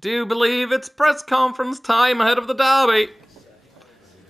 Do you believe it's press conference time ahead of the derby?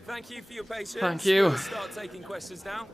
Thank you for your patience. Thank you. We'll start taking questions now.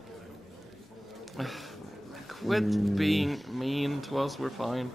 Quit being mean to us, we're fine.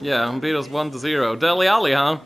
Yeah, and beat us 1 to 0. Dele Alli, huh?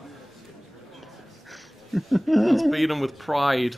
Let's beat him with pride.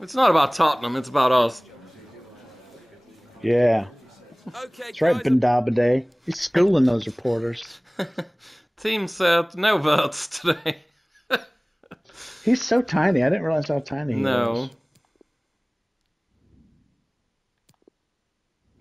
It's not about Tottenham, it's about us. Yeah. Okay, That's right, guys, Bendabade. He's schooling those reporters. Team said no votes today. He's so tiny. I didn't realize how tiny he No. was.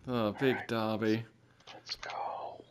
Oh, big derby Let's go.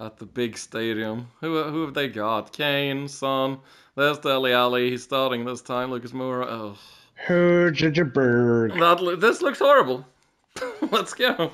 at the big stadium. Who who have they got? Kane, Son. There's Dele Alli. He's starting this time. Lucas Moura. Oh, Højbjerg. that, this looks horrible. Let's go.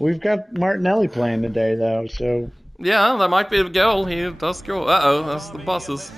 We've got Martinelli playing today, though, so Yeah, that might be a goal. He does score. Uh oh, that's the buses.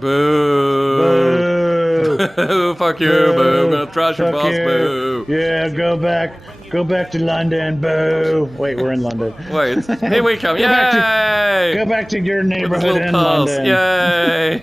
Boo! Boo! Fuck you, boo! I'm gonna trash your Fuck boss, you. boo! Yeah, go back. Go back to London. Boo! Wait, we're in London. Wait, here we come! Go back Yay! Go back to your neighborhood in pass! London. Yay!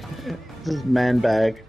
This is man bag.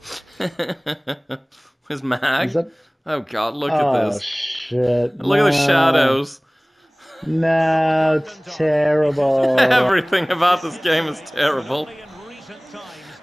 His mag. Is that- Oh god, look oh at this! shit! Look at the shadows. No, it's terrible. Everything about this game is terrible.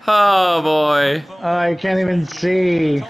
Oh boy. I can't even see.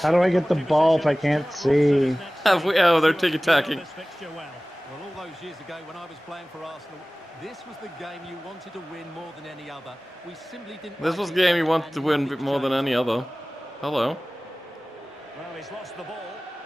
How do I get the ball if I can't see? Have we? Oh, they're tiki tacking. Well, all those years ago when I was playing for Arsenal, this was the game you wanted to win more than any other. We simply didn't. This was the game you wanted to win more than any other. Hello. Well, he's lost the ball.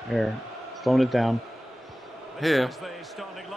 Here, slowing it down. Here.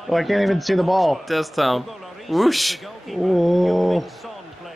Oh, I can't even see the ball. Destown. Whoosh. Ooh.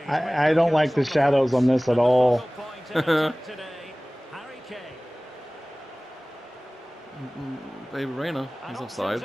I, I don't like the shadows on this at all. Baby Reina. He's offside.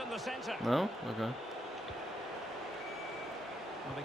No? Okay.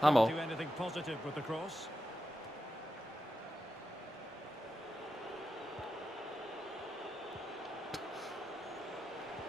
Handball. Do anything positive with the cross.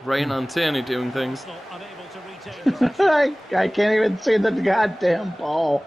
Rain and Tierney doing things. Arsenal unable to retain possession. I, I can't even see the goddamn ball.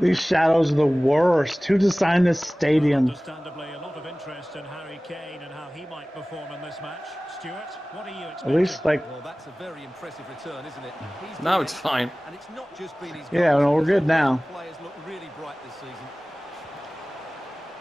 These shadows are the worst. Who designed this stadium? Understandably, a lot of interest in Harry Kane and how he might perform in this match. Stewart, what are you expecting? At least, like, Well, that's a very impressive return, isn't it? He's Now it's it, fine. And it's not just been his Yeah, goals. no, we're good now. Players look really bright this season.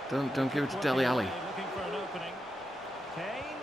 Don't don't give it to Working Dele Alli. away, Looking for an opening. Kane,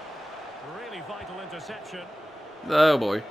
really vital interception. Oh boy.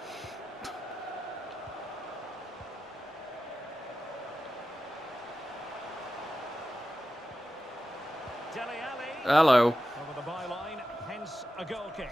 Hello. over the byline, hence a goal kick.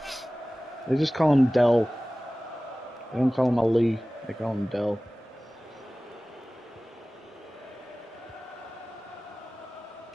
they just call him Dell. They don't call him Ali. They call him Dell.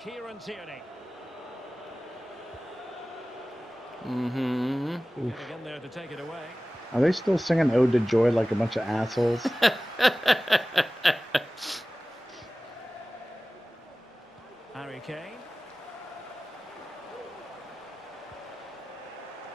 Kieran Tierney Mm-hmm. Getting in there to take it away. Are they still singing Ode to Joy like a bunch of assholes? Harry Kane.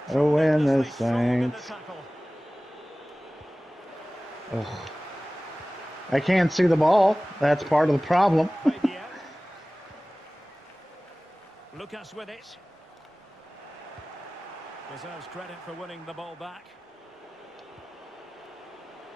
oh, and the in the Saints. Ugh. I can't see the ball. That's part of the problem. Lucas with it. Deserves credit for winning the ball back.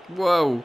Whoa.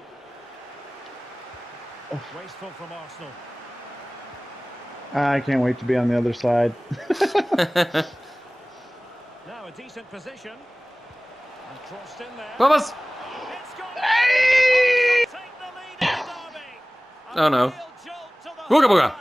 Wasteful from Arsenal. I can't wait to be on the other side. Now a decent position. And crossed in there. Vamos! It's gone. Take the lead in the derby. A Oh, no. real jolt to the Booga booga.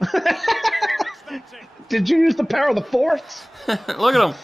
fans. They were expecting. Did you use the power of the force? Look at him.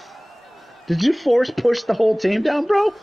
Did you force push the whole team down, bro?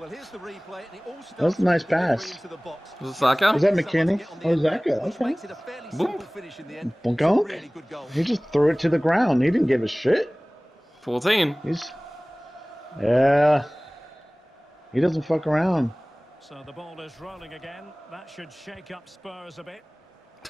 Well, here's the replay. and it all That was a nice pass. into. Was it Saka? Was that McKennie? get Oh, end there, Saka. which Okay. makes it a fairly Boom. simple finish in the end. Bunko? Really good. He just threw it to the ground. He didn't give a shit. 14. He's. Yeah. He doesn't fuck around. So the ball is rolling again. That should shake up Spurs a bit.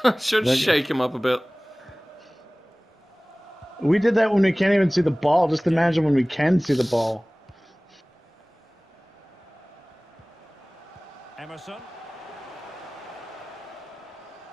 Should shake him up a bit. We did that when we can't even see the ball. Just imagine when we can see the ball. Emerson.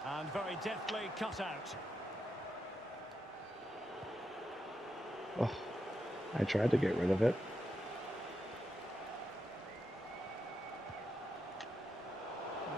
And very deftly cut out. Oh, I tried to get rid of it.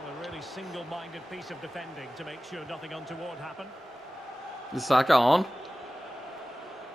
Well, a really single-minded piece of defending to make sure nothing untoward happened. Is Saka on?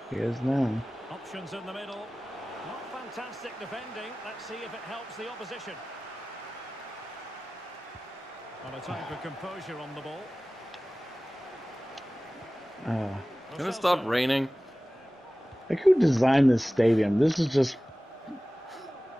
He is now. Options in the middle. Not fantastic defending. Let's see if it helps the opposition. And a time for composure on the ball. Uh, Can it stop raining? like who designed this stadium? This is just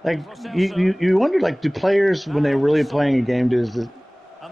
like you, you, you wonder like do players when they're really playing a game do, is it,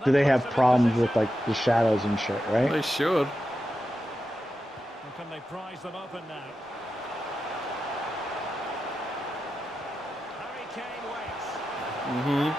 do they have puts them in problems with like the shadows and shit, right? They should. Or can they prize them open now? Harry Kane waits. Mm-hmm.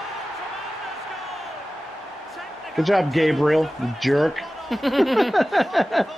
Good job, Gabriel, you jerk.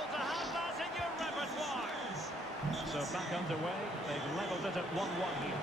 So back underway, they've levelled it at 1-1 here.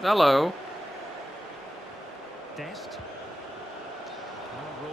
Hello. Dest.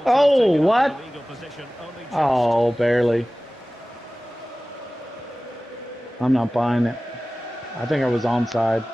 Oh, what? Oh, barely. I'm not buying it. I think I was onside.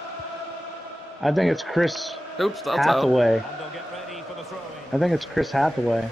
I think it's Chris Oops, that's out. Hathaway. And they'll get ready for the throw-in. I think it's Chris Hathaway.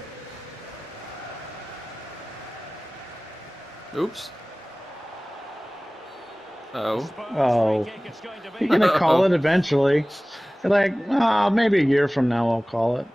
Oops. Oh. Oh. free kick it's going to be. You're gonna call it eventually. They're like, ah, maybe a year from now I'll call it.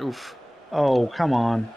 Oof. Oh, come on.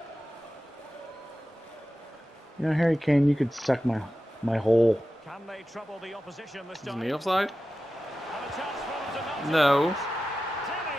You know, Harry Kane, you could suck my my hole. Can they trouble the opposition this Is time? me offside? And a chance for them to mount No. Dele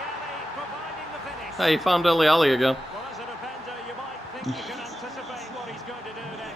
Alli providing the finish. Hey, found Dele Alli again. Well, as a defender,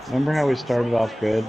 Remember how we started off good?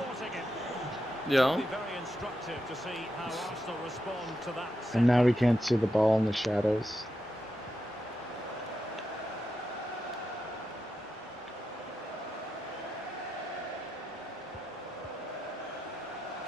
Yeah. Be very instructive to see how Arsenal respond to that. And now we can't see the ball in the shadows.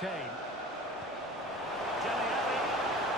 Kane.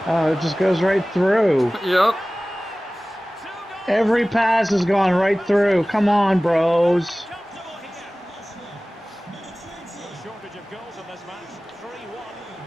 Oh, it just goes right through. Yep. Every pass has gone right through. Come on, bros. Comfortable here. No shortage of goals in this match. 3-1.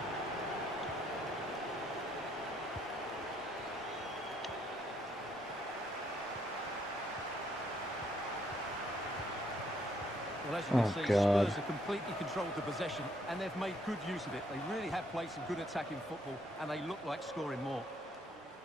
Well, as you can Oh, see, God. Spurs have completely controlled the possession, and they've made good use of it. They really have played some good attacking football, and they look like scoring more.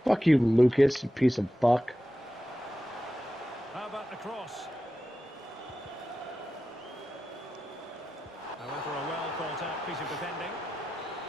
Fuck you, Lucas, you piece of fuck. How about the cross? However, a well thought out piece of defending.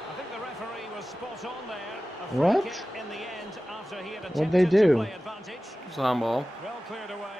I think the referee was spot on there. A free What? kick in the end after he had What'd they do? play advantage. It's a. Well cleared away.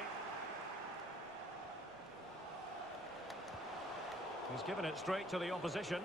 He's given it straight to the opposition.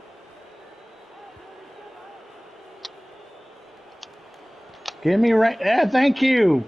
Give me right. Yeah, thank you.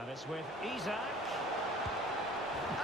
And it's with Isak.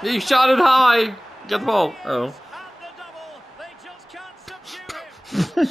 He shot it high. Get the ball. Oh. And the double. They just can't subdue him.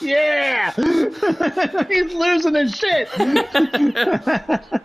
Yeah. He's losing his shit.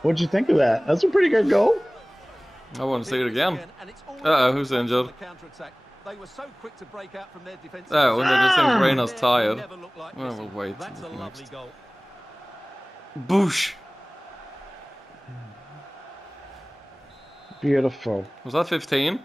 What'd you think of that? That's a pretty good goal. I want to see it again. And it's always Uh-oh, who's injured? counter-attack. They were so quick to break out from their defensive Oh, and they just think! Reina's tired. Like Well, we'll wait That's a lovely next. goal. Boosh. Beautiful. Was that 15?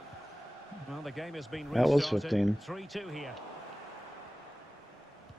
Well, the game has been That was restarted. 15. 3-2 here.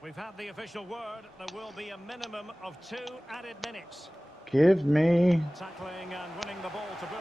We've had the official word. There will be a minimum of two added minutes. Give me. Tackling and winning the ball to boot.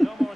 No more time left.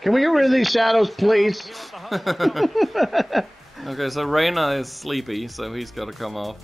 Can we get rid of these shadows, please? Here at the home of Okay, so Reina is sleepy, so he's got to come off.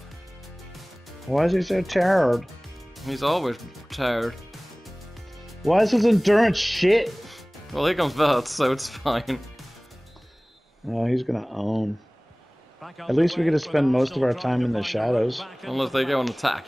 Why is he so tired? He's always tired. Why is his endurance shit? Well, here comes Vert, so it's fine. Oh, he's gonna own. At least we underway get to spend most of our time in the find their way shadows. Unless they go on attack.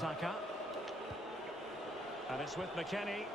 Saka. And it's with McKennie.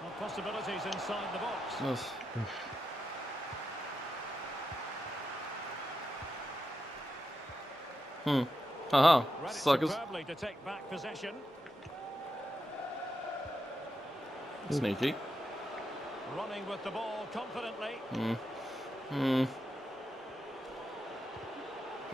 Well, possibilities inside the box. Ugh. Hmm. Haha. It Suckers. to take back possession. Sneaky. Running with the ball confidently. Hmm. Hmm.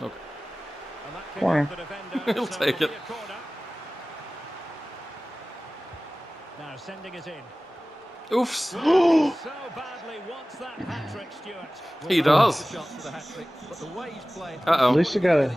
Look. And that kick Corner. off the defender. He'll take it'll it. be a corner. Now sending it in. Oofs. so badly wants that hat-trick, He does. the chance for the hat-trick, but the way he's playing, Uh-oh. At least you got it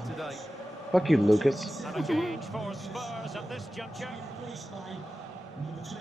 fuck you, Lucas. And a change for Spurs at this juncture.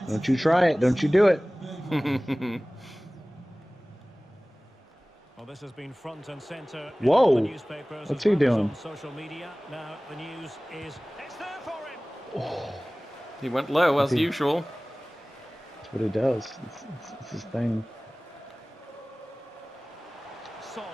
Don't you try it. Don't you do it. Well, this has been front and centre. in Whoa. all the newspapers What's he doing? On social media. Now the news is it's there for him. Oh. he went low as He- usual. That's what he does. It's, it's, it's his thing. Son.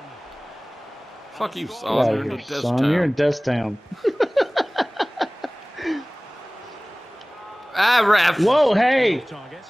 Fuck you, Get son. out You're of in here, son. You're in town. Death Town. Ah, ref. Whoa, hey!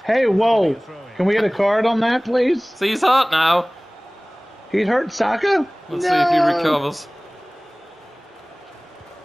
Hey, whoa! Can we get a card on that, please? See, he's hot now. He hurt Saka? Let's see if he recovers.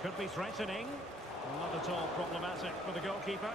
Could be threatening. Not at all problematic for the goalkeeper.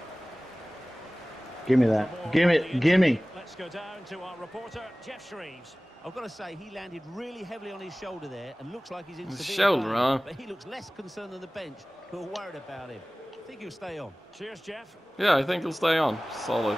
Give me that. Give on it. Give me. Let's go down to our reporter, Geoff Shreeves. I've got to say, he landed really heavily on his shoulder there and looks like he's in His severe shoulder, huh? But he looks less concerned than the bench, who are worried about him. I think he'll stay on. Cheers, Jeff. Yeah, I think he'll stay on. Solid.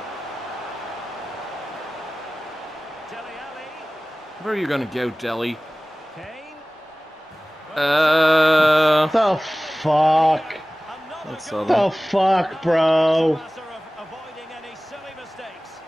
Dele Alli. Where are you gonna go, Jelly? Kane. Uh. The fuck? That's goal. sudden. The fuck, bro? It's a matter of avoiding any silly mistakes.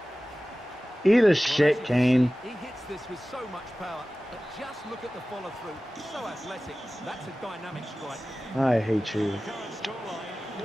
Eat a shit, Kane. He hits this with so much power, but just look at the follow-through. So athletic. That's a dynamic strike. I hate you.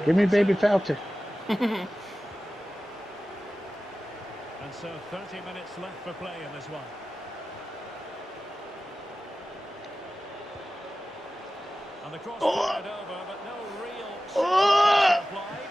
Give me baby Fauci. And so 30 minutes left for play in this one. And the cross fired over, but no real pressure applied.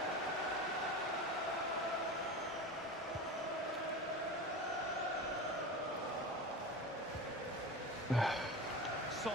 Son.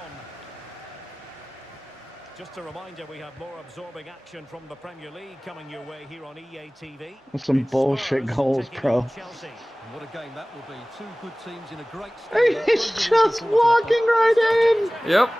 Just a reminder, we have more absorbing action from the Premier League coming your way here on EA TV. Some It's bullshit goals, bro. Chelsea. And what a game that will be. Two good teams in a great Hey, stadium. he's just looking forward to the walking right in. Yep.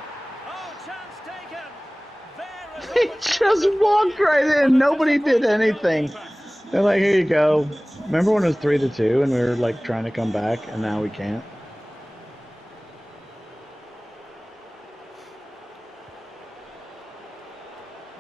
Oh, chance taken. There is in. He just walked right in. Nobody did anything. They're like, here you go. Remember when it was three to two and we were like trying to come back and now we can't?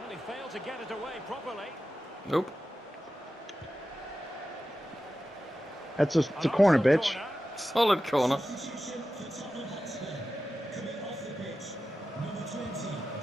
Well, he failed to get it away properly. Nope. That's a, it's a corner, bitch. Solid corner.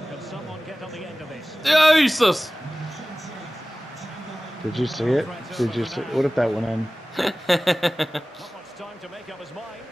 Can someone get on the end of this? Jesus! Did you see it? Did you see? What if that went in? Time to make up his mind.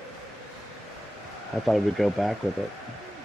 I thought would go back with it.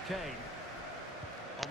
Kane.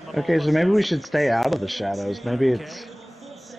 On the Okay, so maybe we should stay out of the shadows. Maybe it's.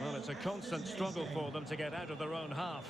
Well, it's a constant struggle for them to get out of their own half.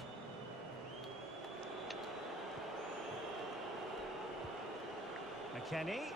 McKennie.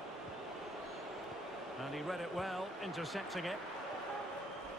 And he read it well, intercepting it.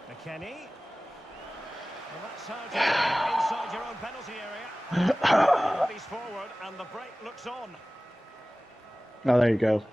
McKennie. Well, that's how to inside your own penalty area. Bodies forward, and the break looks on. Oh, there you go.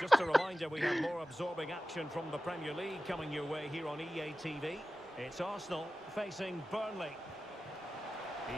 Just a reminder, we have more absorbing action from the Premier League coming your way here on EA TV. It's Arsenal facing Burnley.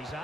Isak.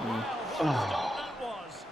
Mm. Well, what a ah. stop that was.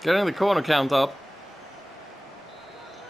Getting the corner count up.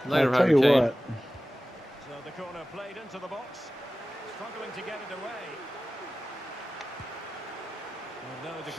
Later, I'll tell you Kane. what. So the corner played into the box. Struggling to get it away.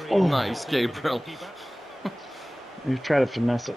No Oh. Nice, difficulty for the Gabriel. goalkeeper. You try to finesse it.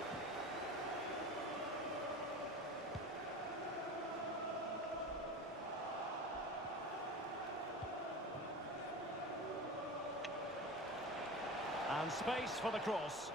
And space for the cross.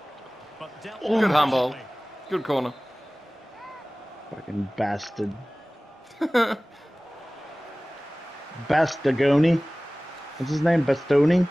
But dealt Oh. Good handball. Good corner. Fucking bastard. Bastagoni. What's his name? Bastoni?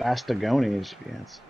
Bastagoni is yes.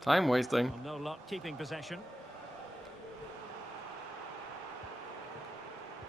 Time wasting. Well, no luck keeping possession.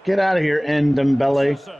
Get out of here, Ndombele. So,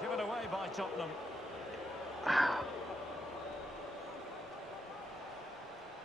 given away by Tottenham.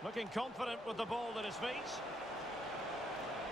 Looking confident with the ball at his feet. But they dealt with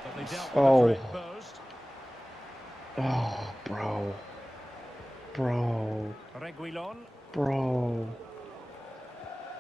Oh. the threat posed. Oh, bro. Bro. Reguilon. Bro.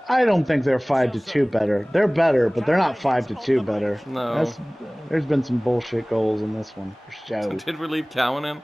I don't think they're five to two better. They're better, but they're not five to two better. No. That's, there's been some bullshit goals in this one for show. Did we leave Cowan in?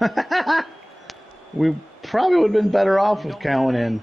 We probably would have been better off with Cowan in.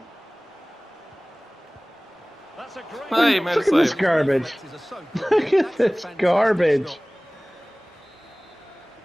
That's a great Hey, made a Look at this save. garbage. Reflexes are so good. Look at this fantastic garbage.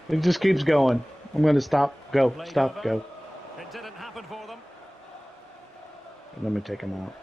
It just keeps going. I'm gonna stop. Go. Stop. Go. It didn't happen for them. Let me take him out.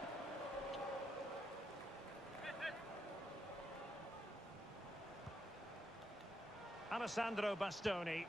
Alessandro Bastoni.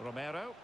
Romero.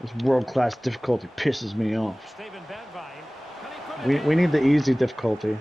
This world class difficulty pisses me off. Steven Bergwijn. Can he put it We we need the easy difficulty.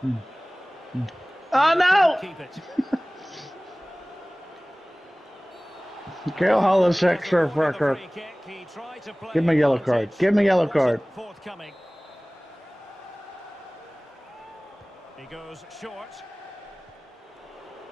Hmm. Oh no! Keep it. Gail Hollowcheck, With sure, fucker. free kick, he tried to play Give him a yellow card. Give him a yellow card. He goes short.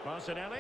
Martinelli.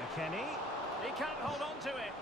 McKennie. He can't hold on to it.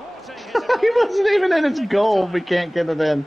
And thwarting his he wasn't even in his goal. We can't get it in.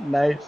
nice.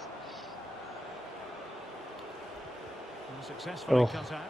Successfully Oh. cut out.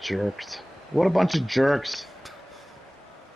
Jerks. What a bunch of jerks.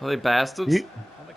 Are they bastards? You,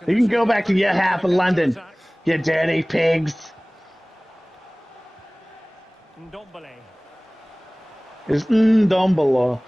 you can go back to your half of London. You dirty pigs. Ndombele. Is mm Dumbledore.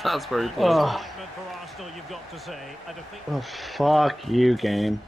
That's very And pleasant. Oh. disappointment for Arsenal, you've got to say. A defeat Oh, fuck you, game.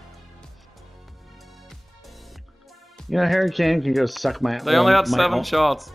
You know, Harry Kane can go suck my. Ass. They only had my- seven shots.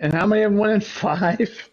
And how many of them went in five?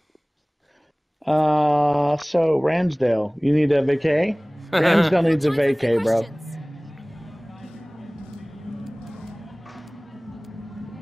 Uh, so Ramsdale, you need a vacay. Ramsdale needs a Time for a few vacay, bro.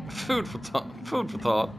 Food for thought. Food for thought.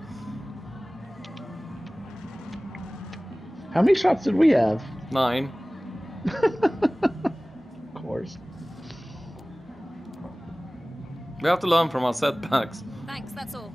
How many shots did we have? Nine. Of course. We have to learn from our setbacks. Thanks, that's all.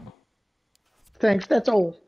Thanks. That's all.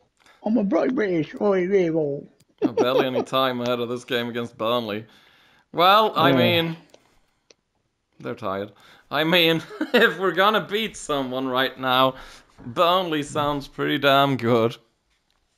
I'm a bright British. Oi, rebel. Got barely any time ahead of this game against Burnley. Well, I Yeah. mean, they're tired. I mean, if we're gonna beat someone right now, Burnley sounds pretty damn good.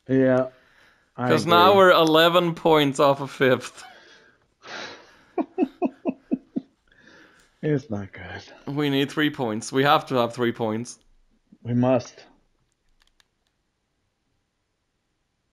Yeah. Because now we're 11 points off of fifth. It's not good. We need three points. We have to have three points. We must.